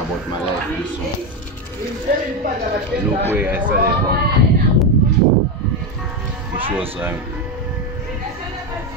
about my life this song. Look where I started from. It shows um,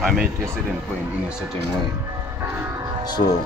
I made a certain point in a certain way. So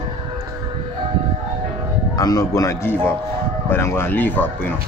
I'm not gonna give up, but I'm gonna live up, you know.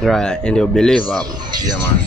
Right, and they'll believe up. Yeah, man.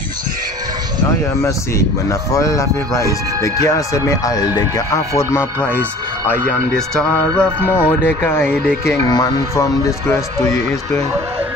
I am a seed when I fall off a rise. They can't say me all, they can afford my price. I am the star of Mordecai, the king man from disgrace to history.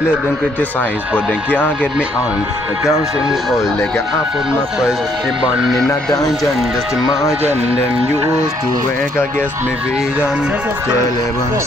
Let them criticize, but they can't get me on. They can't me all, they can afford my price. They born in a dungeon, just imagine them used to work against me vision. Terrible.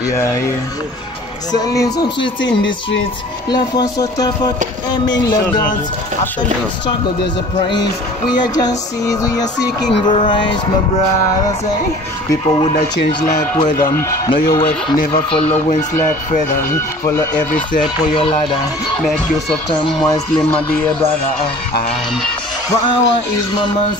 Yeah, yeah. Selling some sweets in the streets. Life was so tough, but I mean love dance. After the struggle, there's a prize. We are just seeds, we are seeking the rise, my brother say. People would have changed like weather. Know your worth, never follow winds like feather. Follow every step of your ladder. Make use of time wisely, my dear brother. Um, power is my man's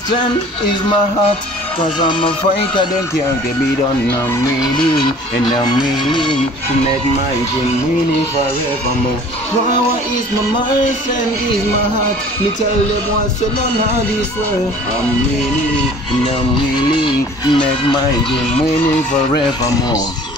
strength, is my heart. Cause I'm a fighter, don't care to be done. I'm willing, and I'm willing to make my dream winning forevermore. Power is my mind, strength is my heart. Me tell them once I don't know this world. I'm willing, and I'm willing to make my dream winning forevermore.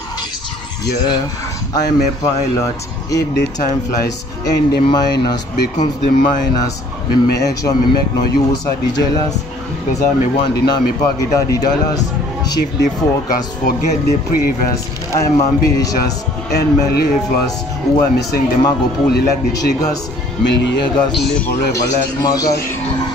Yeah, I'm a pilot. If the time flies and the minus becomes the minus, me make sure me make no use of the jealous. Cause I'm a one in me pocket the dollars. Shift the focus, forget the previous. I'm ambitious and me lifeless. When me sing them, I go pull like the triggers. Me Lagos live forever like God.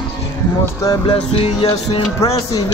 Most I bless we, yes, we impressive.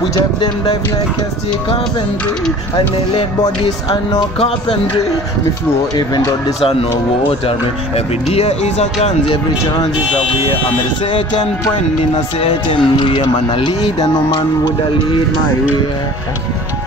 We drive them dive like a stick carpentry. And they let bodies and no carpentry. Me flow even though this are no water. Every day is a chance, every chance is a way. I'm at a certain point in a certain way. Man, a lead and no man would a lead my way.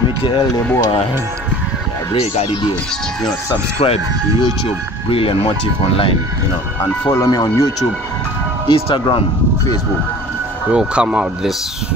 Me tell the boy. I break out the. You know, subscribe to YouTube, Brilliant Mottive Online. You know, and follow me on YouTube, Instagram, Facebook. We will come out this